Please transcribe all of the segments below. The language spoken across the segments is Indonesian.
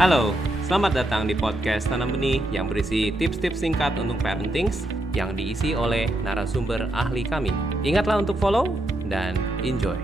Halo, selamat datang di podcast Tanam Benih yang berisi tips-tips singkat untuk parenting yang diisi oleh narasumber ahli kami. Ingatlah untuk follow dan enjoy.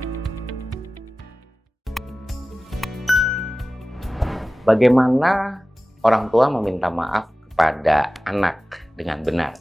Bagaimana orang tua meminta maaf kepada anak dengan benar?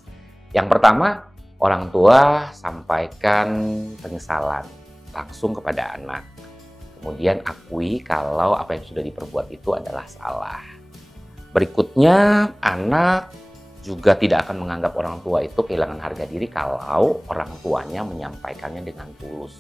Yang pertama, orang tua sampaikan penyesalan langsung kepada anak. Kemudian akui kalau apa yang sudah diperbuat itu adalah salah. Berikutnya, anak juga tidak akan menganggap orang tua itu kehilangan harga diri kalau orang tuanya menyampaikannya dengan tulus.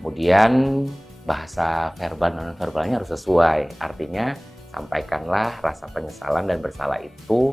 Kemudian bahasa verbal dan verbalnya harus sesuai. Artinya sampaikanlah rasa penyesalan dan bersalah itu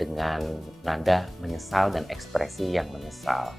dengan nada menyesal dan ekspresi yang menyesal.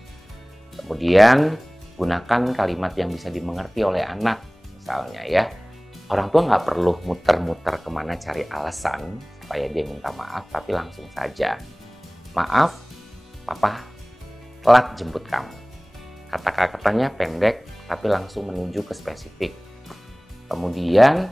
Kemudian gunakan kalimat yang bisa dimengerti oleh anak misalnya ya. Orang tua nggak perlu muter-muter ke mana cari alasan supaya dia minta maaf, tapi langsung saja. Maaf, papa telat jemput kamu. Kata-katanya pendek, tapi langsung menuju ke spesifik. Kemudian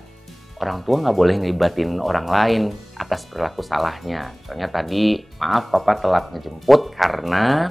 orang tua nggak boleh ngelibatin orang lain atas perilaku salahnya. Misalnya tadi, maaf papa telat ngejemput karena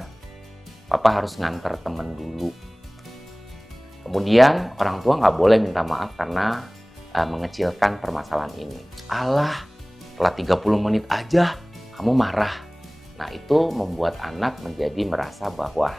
papa harus nganter temen dulu. Kemudian orang tua nggak boleh minta maaf karena uh, mengecilkan permasalahan ini. Allah, telat 30 menit aja kamu marah. Nah itu membuat anak menjadi merasa bahwa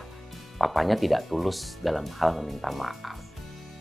papanya tidak tulus dalam hal meminta maaf.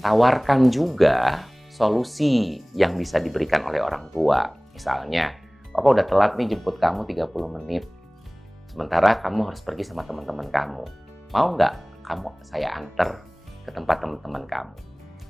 Tawarkan juga solusi yang bisa diberikan oleh orang tua. Misalnya, Papa udah telat nih jemput kamu 30 menit. Sementara kamu harus pergi sama teman-teman kamu. Mau nggak kamu saya antar ke tempat teman-teman kamu?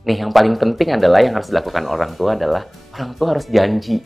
Nih, yang paling penting adalah yang harus dilakukan orang tua adalah orang tua harus janji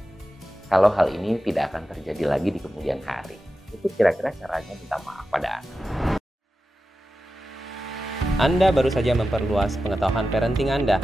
kalau hal ini tidak akan terjadi lagi di kemudian hari. Itu kira-kira caranya minta maaf pada anak. Anda baru saja memperluas pengetahuan parenting Anda.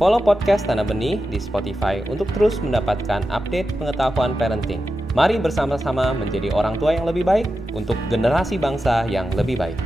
Follow podcast Tanah Benih di Spotify untuk terus mendapatkan update pengetahuan parenting. Mari bersama-sama menjadi orang tua yang lebih baik untuk generasi bangsa yang lebih baik.